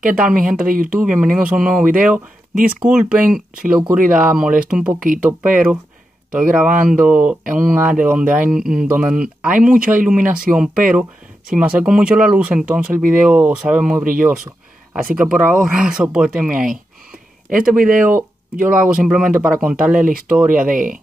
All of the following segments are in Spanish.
¿Qué tal mi gente de YouTube? Bienvenidos a un nuevo video. Disculpen si la oscuridad molesta un poquito, pero estoy grabando en un área donde hay, mucha iluminación, pero si me acerco mucho la luz, entonces el video sabe muy brilloso. Así que por ahora soportenme ahí. Este video yo lo hago simplemente para contarle la historia de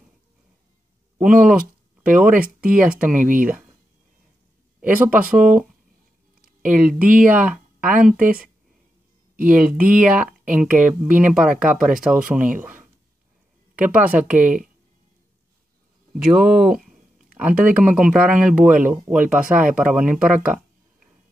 uno de los peores días de mi vida. Eso pasó el día antes y el día en que vine para acá, para Estados Unidos. ¿Qué pasa? Que yo, antes de que me compraran el vuelo o el pasaje para venir para acá,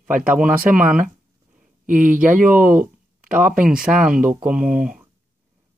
faltaba una semana y ya yo estaba pensando como,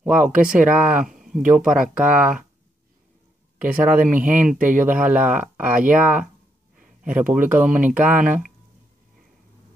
wow, ¿qué será yo para acá? ¿Qué será de mi gente? Yo dejarla allá, en República Dominicana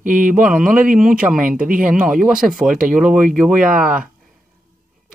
y bueno, no le di mucha mente. Dije, no, yo voy a ser fuerte, yo lo voy, yo voy a,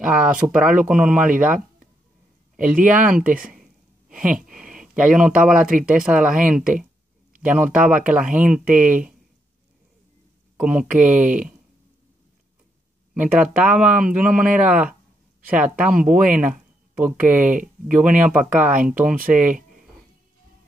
a superarlo con normalidad. El día antes, ya yo notaba la tristeza de la gente. Ya notaba que la gente como que me trataban de una manera, o sea, tan buena, porque yo venía para acá, entonces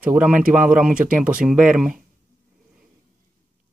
seguramente iban a durar mucho tiempo sin verme.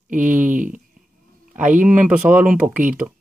Y ahí me empezó a darle un poquito.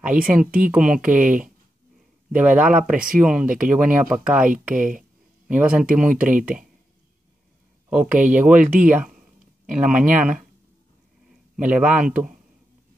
Ahí sentí como que de verdad la presión de que yo venía para acá y que me iba a sentir muy triste. Ok, llegó el día, en la mañana, me levanto,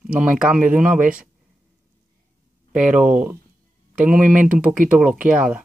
no me cambio de una vez, pero tengo mi mente un poquito bloqueada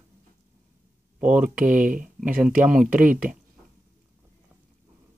porque me sentía muy triste.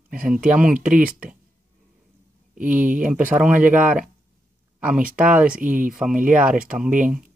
Me sentía muy triste y empezaron a llegar amistades y familiares también.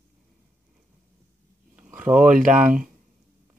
Roldan,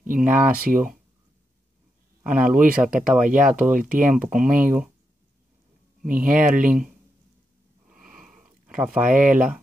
Ignacio, Ana Luisa que estaba allá todo el tiempo conmigo, mi Herling, Rafaela,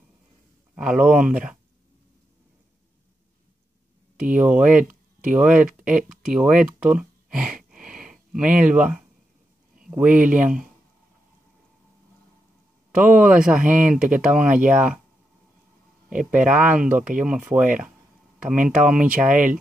Alondra, tío, Ed, tío, eh, tío Héctor, Melba, William, toda esa gente que estaban allá esperando a que yo me fuera. También estaba Michael,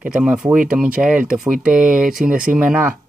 que te me fuiste, Michael, te fuiste sin decirme nada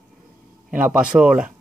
en la pasola,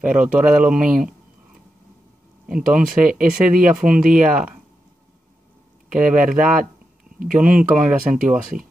pero tú eres de los míos. Entonces ese día fue un día que de verdad yo nunca me había sentido así.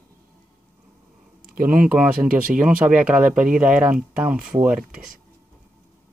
Yo nunca me había sentido así. Yo no sabía que las despedidas eran tan fuertes.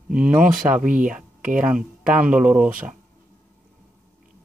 No sabía que eran tan dolorosas.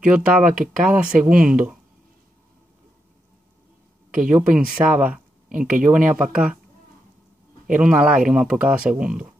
Yo estaba que cada segundo que yo pensaba en que yo venía para acá, era una lágrima por cada segundo.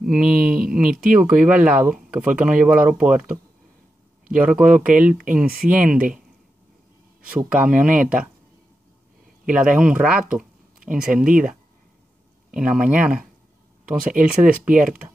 Mi, mi tío que vive al lado, que fue el que nos llevó al aeropuerto, yo recuerdo que él enciende su camioneta y la deja un rato encendida en la mañana. Entonces él se despierta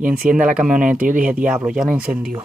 y enciende la camioneta. Y yo dije, diablo, ya la encendió.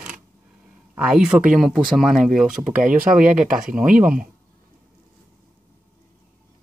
Ahí fue que yo me puse más nervioso, porque yo sabía que casi no íbamos.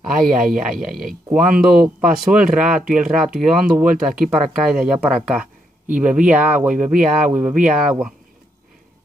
Ay, ay, ay, ay, ay. Cuando pasó el rato y el rato, yo dando vueltas de aquí para acá y de allá para acá, y bebía agua, y bebía agua, y bebía agua.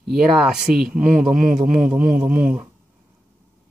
Y era así, mudo, mudo, mudo, mudo, mudo.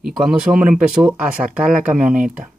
Y cuando ese hombre empezó a sacar la camioneta,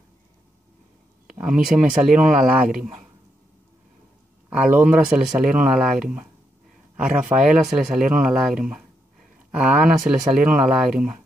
a mí se me salieron las lágrimas. A Londra se le salieron las lágrimas. A Rafaela se le salieron las lágrimas. A Ana se le salieron las lágrimas.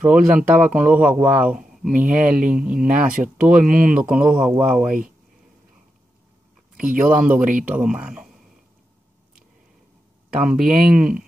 Roldan estaba con los ojos aguados. Miguelin, Ignacio, todo el mundo con los ojos aguados ahí. Y yo dando grito a dos manos. También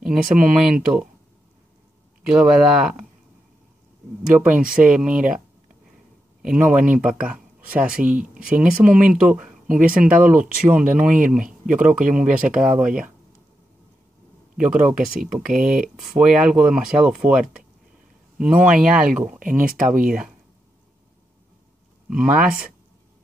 en ese momento yo de verdad yo pensé, mira, en no venir para acá. O sea, si, si en ese momento me hubiesen dado la opción de no irme, yo creo que yo me hubiese quedado allá. Yo creo que sí, porque fue algo demasiado fuerte. No hay algo en esta vida más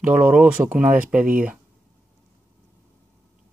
doloroso que una despedida.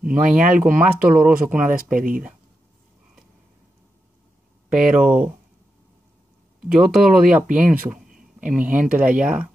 No hay algo más doloroso que una despedida. Pero yo todos los días pienso en mi gente de allá,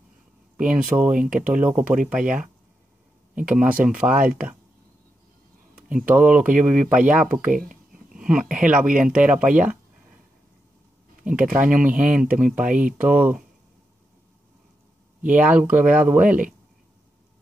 pienso en que estoy loco por ir para allá en que me hacen falta, en todo lo que yo viví para allá, porque es la vida entera para allá. En que extraño mi gente, mi país, todo. Y es algo que de verdad duele.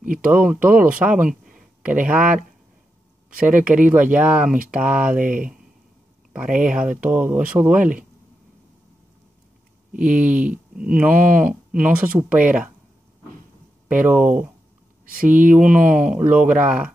Y todo, todos lo saben, que dejar seres queridos allá, amistades, pareja, de todo, eso duele. Y no, no se supera, pero si uno logra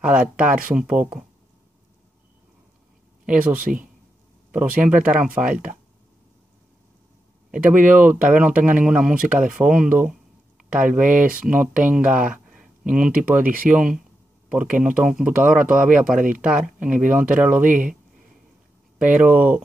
adaptarse un poco. Eso sí, pero siempre estarán falta. Este video tal vez no tenga ninguna música de fondo, tal vez no tenga ningún tipo de edición, porque no tengo computadora todavía para editar, en el video anterior lo dije, pero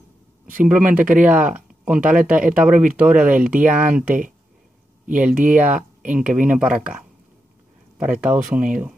simplemente quería contarle esta, esta breve historia del día antes y el día en que vine para acá, para Estados Unidos.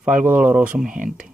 Fue algo doloroso, mi gente.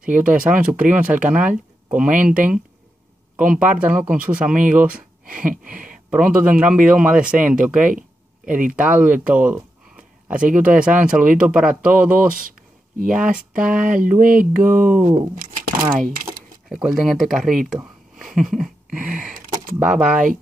Si ustedes saben, suscríbanse al canal, comenten, compártanlo con sus amigos. Pronto tendrán video más decente, ¿ok? Editado y de todo. Así que ustedes saben, saluditos para todos. Y hasta luego. Ay, recuerden este carrito. bye bye.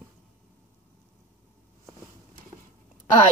Ay.